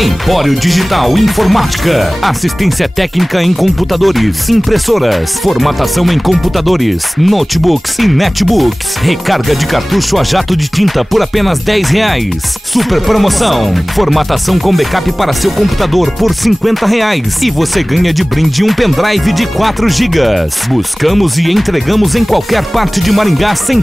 Empório Digital Informática. Assistência técnica em computadores, impressoras, formatação em computadores, notebooks e netbooks. Recarga de cartucho a jato de tinta por apenas 10 reais. Super promoção. Formatação com backup para seu computador por 50 reais. E você ganha de brinde um pendrive de 4 gigas. Buscamos e entregamos em qualquer parte de Maringá sem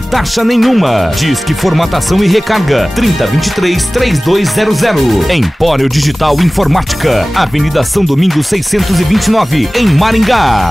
taxa nenhuma. Disque formatação e recarga 3023 3200. Empório Digital Informática. Avenida São Domingos 629 em Maringá.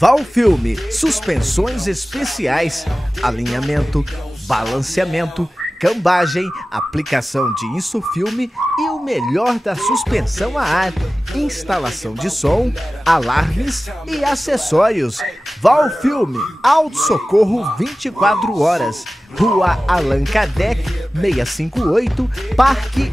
Val Filme, suspensões especiais, alinhamento, balanceamento, cambagem, aplicação de insufilme e o melhor da suspensão a ar, instalação de som, alarmes e acessórios. Val Filme, Auto Socorro 24 horas, Rua Allan Kardec, 658, Parque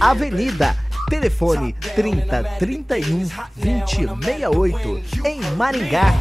Avenida. Telefone 30 31 20 68 em Maringá.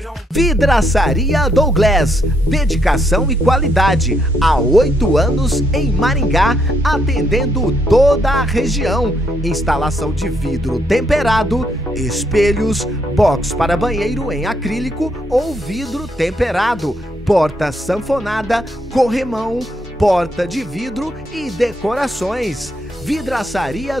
Vidraçaria Douglas, dedicação e qualidade. Há oito anos em Maringá, atendendo toda a região. Instalação de vidro temperado, espelhos, box para banheiro em acrílico ou vidro temperado, porta sanfonada, corremão, porta de vidro e decorações. Vidraçaria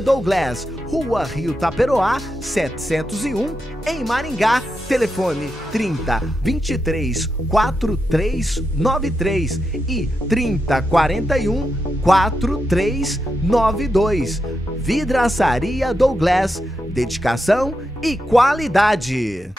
Douglas, Rua Rio Taperoá, 701, em Maringá. Telefone 30 23 4393 e 30 41 4392. Vidraçaria Douglas, dedicação e qualidade.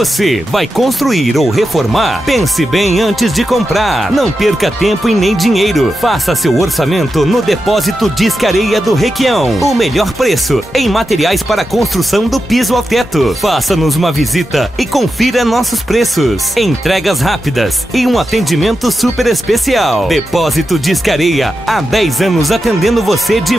Você vai construir ou reformar? Pense bem antes de comprar. Não perca tempo e nem dinheiro. Faça seu orçamento no depósito Disque Areia do Requião. O melhor preço em materiais para construção do piso ao teto. Faça-nos uma visita e confira nossos preços. Entregas rápidas e um atendimento super especial. Depósito Disque Areia. Há 10 anos atendendo você de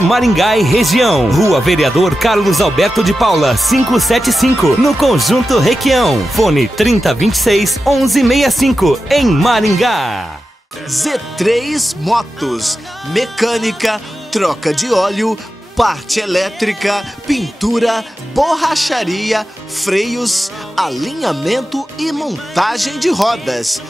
Maringá e região. Rua Vereador Carlos Alberto de Paula, 575, no Conjunto Requião. Fone 3026 1165 em Maringá. Z3 Motos, mecânica, troca de óleo, parte elétrica, pintura, borracharia, freios, alinhamento e montagem de rodas,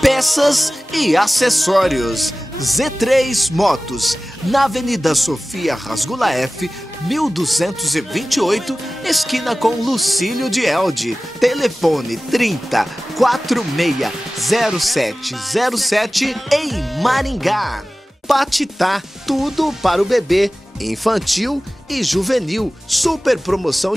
peças e acessórios. Z3 Motos, na Avenida Sofia Rasgula F, 1228, esquina com Lucílio de Elde. Telefone 30 460707 em Maringá. Patitá, tudo para o bebê, infantil e juvenil. Super promoção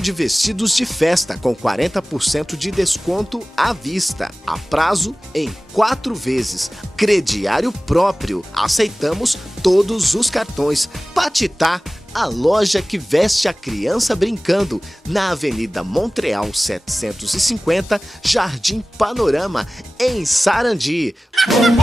de vestidos de festa com 40% de desconto à vista. A prazo em quatro vezes. Crediário próprio. Aceitamos todos os cartões. Patitá a loja que veste a criança brincando, na Avenida Montreal 750, Jardim Panorama, em Sarandi. Bum,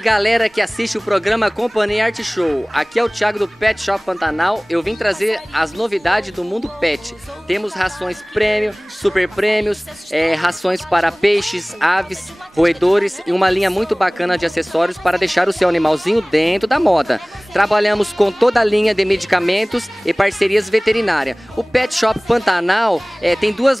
Galera que assiste o programa Companhia Art Show, aqui é o Thiago do Pet Shop Pantanal. Eu vim trazer as novidades do mundo pet. Temos rações prêmio, super prêmios, é, rações para peixes, aves, roedores e uma linha muito bacana de acessórios para deixar o seu animalzinho dentro da moda. Trabalhamos com toda a linha de medicamentos e parcerias veterinárias. O Pet Shop Pantanal é, tem duas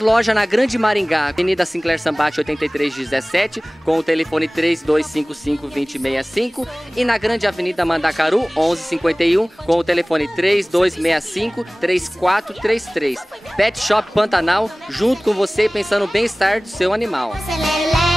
lojas na Grande Maringá, Avenida Sinclair Sambate 8317, com o telefone 3255 2065 e na Grande Avenida Mandacaru 1151 com o telefone 3265 3433. Pet Shop Pantanal, junto com você pensando no bem-estar do seu animal. É.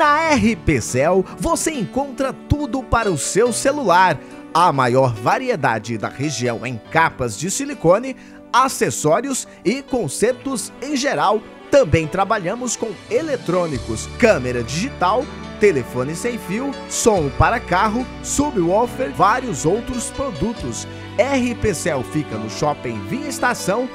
Na RPCel você encontra tudo para o seu celular. A maior variedade da região em capas de silicone, acessórios e consertos em geral. Também trabalhamos com eletrônicos, câmera digital, telefone sem fio, som para carro, subwoofer, vários outros produtos. RPCel fica no Shopping Via Estação,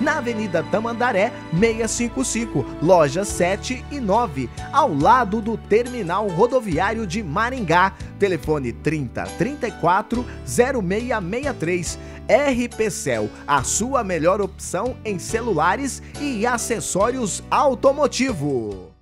na Avenida Tamandaré 655, lojas 7 e 9, ao lado do Terminal Rodoviário de Maringá. Telefone 30 34 0663. RPCel, a sua melhor opção em celulares e acessórios automotivo.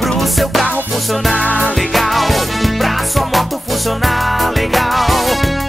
Pro seu carro funcionar legal, pra sua moto funcionar legal.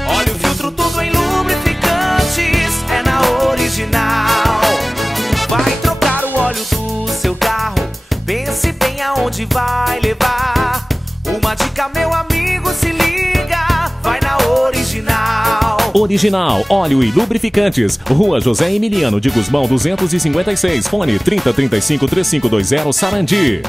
Original. Óleo e lubrificantes. Rua José Emiliano de Guzmão 256, fone 3035 3520 Sarandi.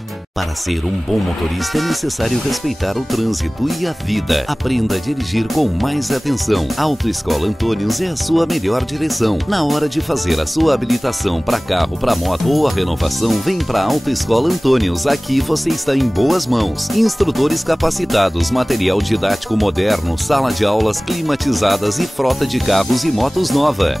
Para ser um bom motorista é necessário respeitar o trânsito e a vida. Aprenda a dirigir com mais atenção. Autoescola Antônios é a sua melhor direção. Na hora de fazer a sua habilitação para carro, para moto ou a renovação, vem para Autoescola Antônios. Aqui você está em boas mãos. Instrutores capacitados, material didático moderno, sala de aulas climatizadas e frota de carros e motos nova.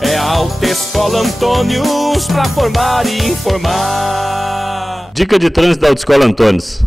É a Alta Escola Antônios pra formar e informar. Dica de trânsito da Autoescola Antônios.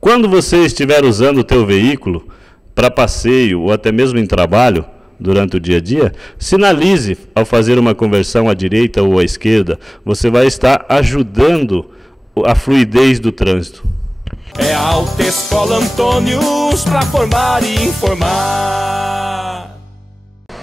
Quando você estiver usando o teu veículo para passeio ou até mesmo em trabalho, durante o dia a dia, sinalize ao fazer uma conversão à direita ou à esquerda. Você vai estar ajudando a fluidez do trânsito. É a Alta Escola Antônios pra formar e informar.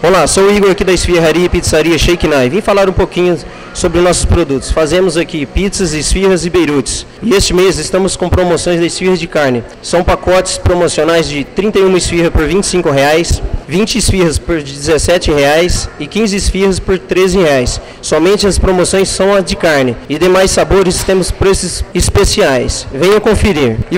Olá, sou o Igor aqui da Esfirraria e Pizzaria Shake Night. Vim falar um pouquinho sobre nossos produtos. Fazemos aqui pizzas, esfirras e beirutes. E este mês estamos com promoções de esfirras de carne. São pacotes promocionais de 31 esfirras por 25 reais, 20 esfirras por 17 reais e 15 esfirras por 13 reais. Somente as promoções são as de carne. E demais sabores temos preços especiais. Venha conferir. E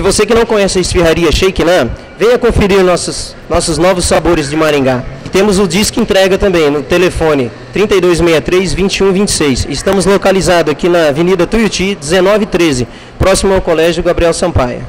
você que não conhece a Esfirraria Shake Night, venha conferir nossos, nossos novos sabores de Maringá. Temos o disco entrega também no telefone 3263-2126. Estamos localizados aqui na Avenida Tuiuti, 1913, próximo ao Colégio Gabriel Sampaio.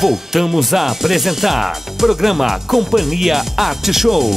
Voltamos a apresentar programa Companhia Arte Show.